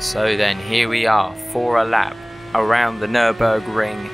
So then here we are for a lap around the Nürburgring.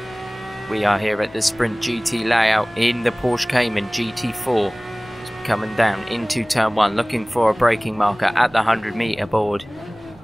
We are here at the Sprint GT layout in the Porsche Cayman GT4. Coming down into turn 1 looking for a braking marker at the 100 meter board.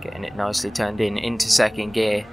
Getting it nicely turned in into second gear.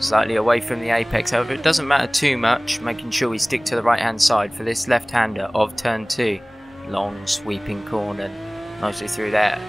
Slightly away from the apex however it doesn't matter too much making sure we stick to the right hand side for this left hander of turn 2. Long sweeping corner nicely through there.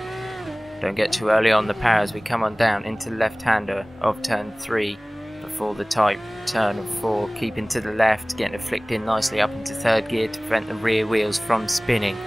Don't get too early on the power as we come on down into left-hander of turn 3 before the tight turn of 4, keeping to the left, getting it flicked in nicely up into third gear to prevent the rear wheels from spinning.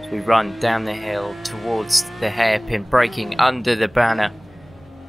As we run down the hill towards the hairpin, braking under the banner,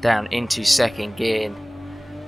down into second gear.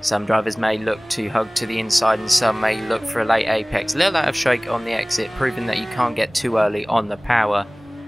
Some drivers may look to hug to the inside and some may look for a late apex. A little out of shake on the exit, proving that you can't get too early on the power.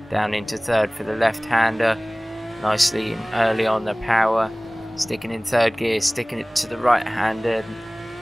Down into third for the left-hander nicely early on the power. Sticking in third gear, sticking it to the right handed.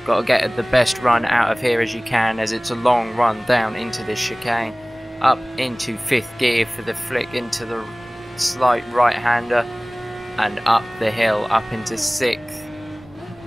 Got to get the best run out of here as you can as it's a long run down into this chicane. Up into fifth gear for the flick into the slight right hander and up the hill up into sixth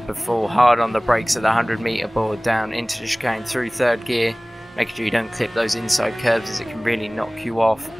before hard on the brakes at the 100 meter board down into the chicane through third gear making sure you don't clip those inside curves as it can really knock you off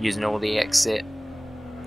using all the exit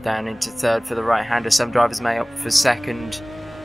down into third for the right hander. Some drivers may opt for second.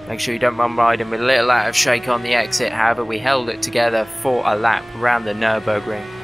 Make sure you don't run riding with a little out of shake on the exit. However, we held it together for a lap around the Nürburgring.